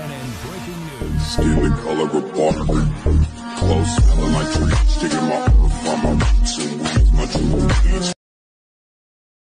CNN breaking news. Skin the color of barley. Close smelling like trees. Digging my earth from my roots and weeds. My true weeds.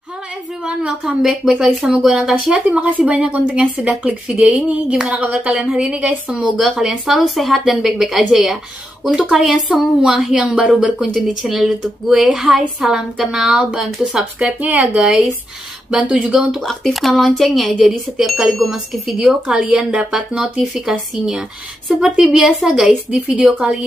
Halo everyone, welcome back. Baik lagi sama gue Natasha. Terima kasih banyak untuk yang sudah klik video ini. Gimana kabar kalian hari ini guys? Semoga kalian selalu sehat dan baik-baik aja ya. Untuk kalian semua yang baru berkunjung di channel YouTube gue, hai salam kenal, bantu subscribe-nya ya guys. Bantu juga untuk aktifkan loncengnya, jadi setiap kali gue masukin video, kalian dapat notifikasinya. Seperti biasa guys, di video kali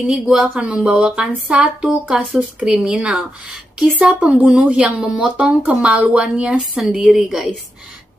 ini gue akan membawakan satu kasus kriminal. Kisah pembunuh yang memotong kemaluannya sendiri guys.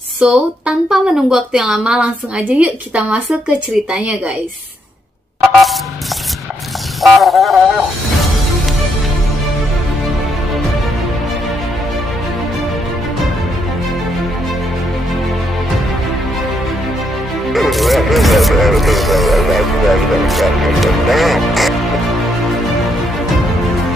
So, tanpa menunggu waktu yang lama, langsung aja yuk kita masuk ke ceritanya guys.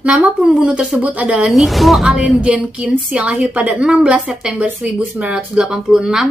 Nama pembunuh tersebut adalah Nico Allen Jenkins yang lahir pada 16 September 1986.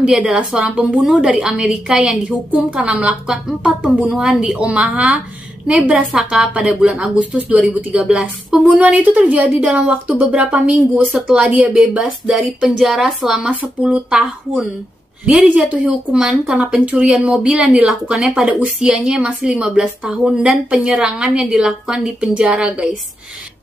Dia adalah seorang pembunuh dari Amerika yang dihukum karena melakukan empat pembunuhan di Omaha, Nebraska pada bulan Agustus 2013. Pembunuhan itu terjadi dalam waktu beberapa minggu setelah dia bebas dari penjara selama 10 tahun. Dia dijatuhi hukuman karena pencurian mobil yang dilakukannya pada usianya yang masih 15 tahun dan penyerangan yang dilakukan di penjara, guys.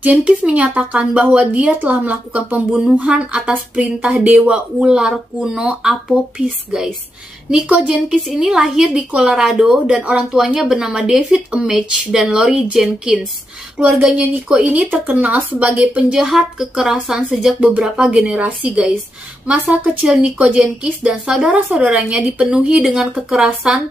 Jenkins menyatakan bahwa dia telah melakukan pembunuhan atas perintah dewa ular kuno Apopis, guys. Nico Jenkins ini lahir di Colorado dan orang tuanya bernama David Emage dan Lori Jenkins. Keluarganya Nico ini terkenal sebagai penjahat kekerasan sejak beberapa generasi, guys. Masa kecil Nico Jenkins dan saudara-saudaranya dipenuhi dengan kekerasan,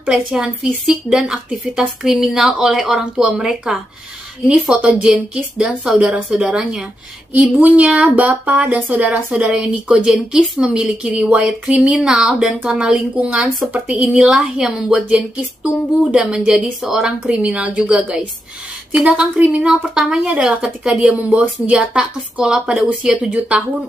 pelecehan fisik, dan aktivitas kriminal oleh orang tua mereka. Ini foto Jenkins dan saudara-saudaranya. Ibunya, bapak, dan saudara-saudaranya Nico Jenkins memiliki riwayat kriminal dan karena lingkungan seperti inilah yang membuat Jenkins tumbuh dan menjadi seorang kriminal juga guys. Tindakan kriminal pertamanya adalah ketika dia membawa senjata ke sekolah pada usia 7 tahun.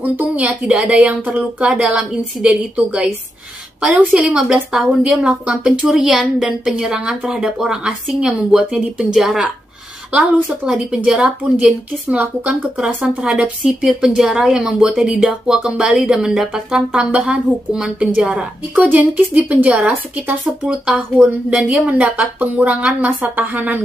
Untungnya tidak ada yang terluka dalam insiden itu guys. Pada usia 15 tahun dia melakukan pencurian dan penyerangan terhadap orang asing yang membuatnya dipenjara. Lalu setelah di penjara pun Jenkins melakukan kekerasan terhadap sipir penjara yang membuatnya didakwa kembali dan mendapatkan tambahan hukuman penjara. Nico Jenkins di penjara sekitar 10 tahun dan dia mendapat pengurangan masa tahanan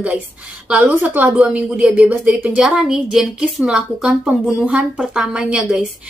guys. Lalu setelah dua minggu dia bebas dari penjara nih, Jenkins melakukan pembunuhan pertamanya guys.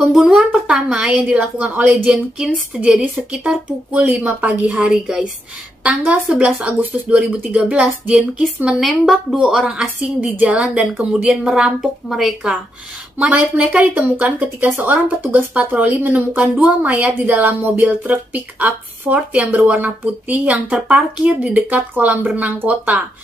Pembunuhan pertama yang dilakukan oleh Jenkins terjadi sekitar pukul 5 pagi hari guys. Tanggal 11 Agustus 2013, Jenkins menembak dua orang asing di jalan dan kemudian merampok mereka. Mayat mereka ditemukan ketika seorang petugas patroli menemukan dua mayat di dalam mobil truk pick-up Ford yang berwarna putih yang terparkir di dekat kolam renang kota.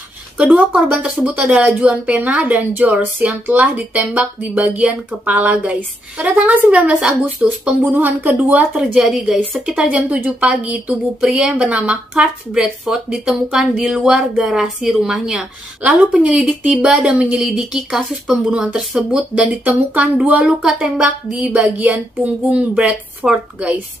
Kedua korban tersebut adalah Juan Pena dan George yang telah ditembak di bagian kepala guys. Pada tanggal 19 Agustus, pembunuhan kedua terjadi guys. Sekitar jam 7 pagi, tubuh pria yang bernama Kurt Bradford ditemukan di luar garasi rumahnya. Lalu penyelidik tiba dan menyelidiki kasus pembunuhan tersebut dan ditemukan dua luka tembak di bagian punggung Bradford guys.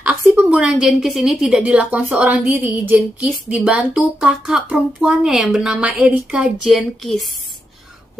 Aksi pembunuhan Jenkins ini tidak dilakukan seorang diri. Jenkins dibantu kakak perempuannya yang bernama Erika Jenkins.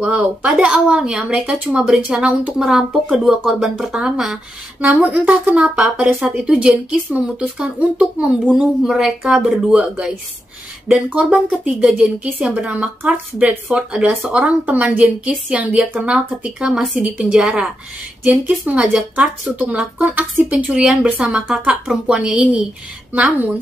Wow, pada awalnya mereka cuma berencana untuk merampok kedua korban pertama. Namun entah kenapa pada saat itu Jenkins memutuskan untuk membunuh mereka berdua guys. Dan korban ketiga Jenkins yang bernama Kurt Bradford adalah seorang teman Jenkins yang dia kenal ketika masih di penjara. Jenkins mengajak Kurt untuk melakukan aksi pencurian bersama kakak perempuannya ini. Namun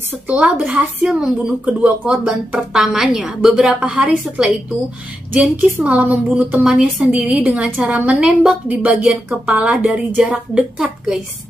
setelah berhasil membunuh kedua korban pertamanya, beberapa hari setelah itu, Jenkins malah membunuh temannya sendiri dengan cara menembak di bagian kepala dari jarak dekat guys.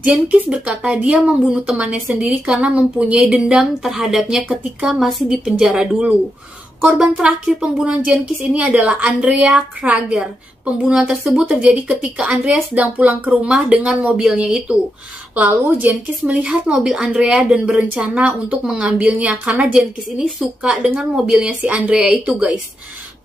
Jenkins berkata dia membunuh temannya sendiri karena mempunyai dendam terhadapnya ketika masih di penjara dulu. Korban terakhir pembunuhan Jenkins ini adalah Andrea Krager. Pembunuhan tersebut terjadi ketika Andrea sedang pulang ke rumah dengan mobilnya itu. Lalu Jenkins melihat mobil Andrea dan berencana untuk mengambilnya karena Jenkins ini suka dengan mobilnya si Andrea itu guys.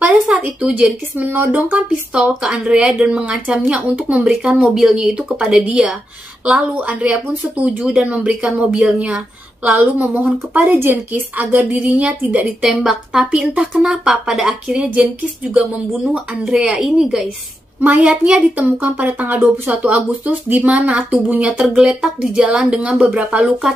Pada saat itu, Jenkins menodongkan pistol ke Andrea dan mengancamnya untuk memberikan mobilnya itu kepada dia. Lalu Andrea pun setuju dan memberikan mobilnya. Lalu memohon kepada Jenkins agar dirinya tidak ditembak. Tapi entah kenapa pada akhirnya Jenkins juga membunuh Andrea ini guys. Mayatnya ditemukan pada tanggal 21 Agustus di mana tubuhnya tergeletak di jalan dengan beberapa luka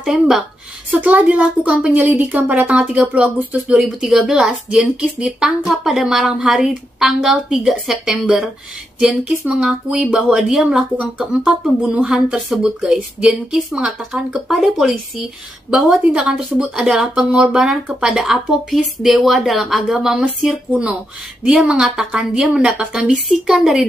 tembak. Setelah dilakukan penyelidikan pada tanggal 30 Agustus 2013, Jenkins ditangkap pada malam hari tanggal 3 September. Jenkins mengakui bahwa dia melakukan keempat pembunuhan tersebut guys. Jenkins mengatakan kepada polisi bahwa tindakan tersebut adalah pengorbanan kepada Apopis dewa dalam agama Mesir kuno. Dia mengatakan dia mendapatkan bisikan dari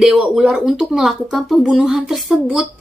dewa ular untuk melakukan pembunuhan tersebut.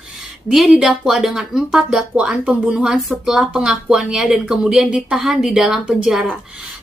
Dia didakwa dengan empat dakwaan pembunuhan setelah pengakuannya dan kemudian ditahan di dalam penjara.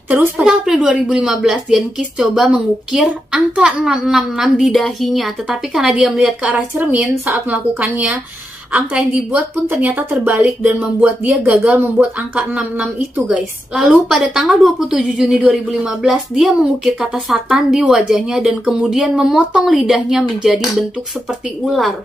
Terus pada April 2015, Jenkins coba mengukir angka 666 di dahinya, tetapi karena dia melihat ke arah cermin saat melakukannya, angka yang dibuat pun ternyata terbalik dan membuat dia gagal membuat angka 66 itu guys. Lalu pada tanggal 27 Juni 2015 dia mengukir kata satan di wajahnya dan kemudian memotong lidahnya menjadi bentuk seperti ular.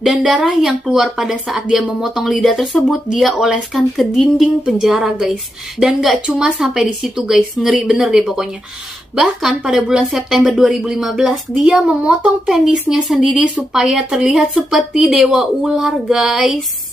Dan darah yang keluar pada saat dia memotong lidah tersebut dia oleskan ke dinding penjara guys. Dan gak cuma sampai di situ guys, ngeri bener deh pokoknya. Bahkan pada bulan September 2015 dia memotong penisnya sendiri supaya terlihat seperti dewa ular guys.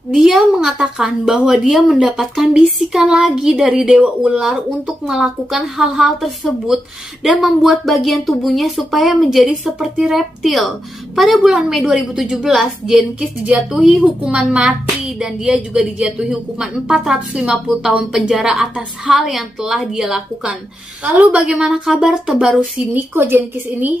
Dia mengatakan bahwa dia mendapatkan bisikan lagi dari Dewa Ular untuk melakukan hal-hal tersebut dan membuat bagian tubuhnya supaya menjadi seperti reptil. Pada bulan Mei 2017, Jenkins dijatuhi hukuman mati dan dia juga dijatuhi hukuman 450 tahun penjara atas hal yang telah dia lakukan. Lalu bagaimana kabar terbaru si Nico Jenkins ini?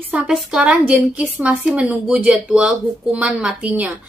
Sampai sekarang Jenkins masih menunggu jadwal hukuman matinya.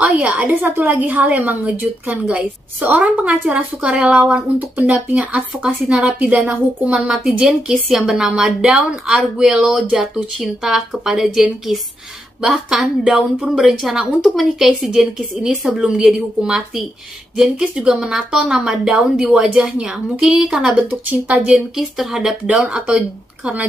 Oh ya, ada satu lagi hal yang mengejutkan guys. Seorang pengacara sukarelawan untuk pendampingan advokasi narapidana hukuman mati Jenkins yang bernama Dawn Arguello jatuh cinta kepada Jenkins. Bahkan Dawn pun berencana untuk menikahi si Jenkins ini sebelum dia dihukum mati. Jenkins juga menato nama Dawn di wajahnya. Mungkin ini karena bentuk cinta Jenkins terhadap Dawn atau karena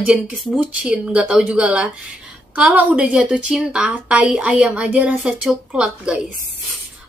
Jenkins bucin, nggak tahu juga lah. Kalau udah jatuh cinta, tai ayam aja rasa coklat guys.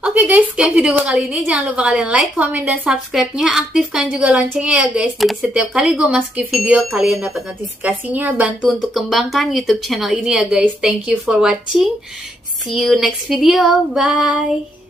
Oke okay guys, sekian video gue kali ini. Jangan lupa kalian like, komen, dan subscribe-nya. Aktifkan juga loncengnya ya guys. Jadi setiap kali gue masukin video, kalian dapat notifikasinya. Bantu untuk kembangkan YouTube channel ini ya guys. Thank you for watching. See you next video. Bye.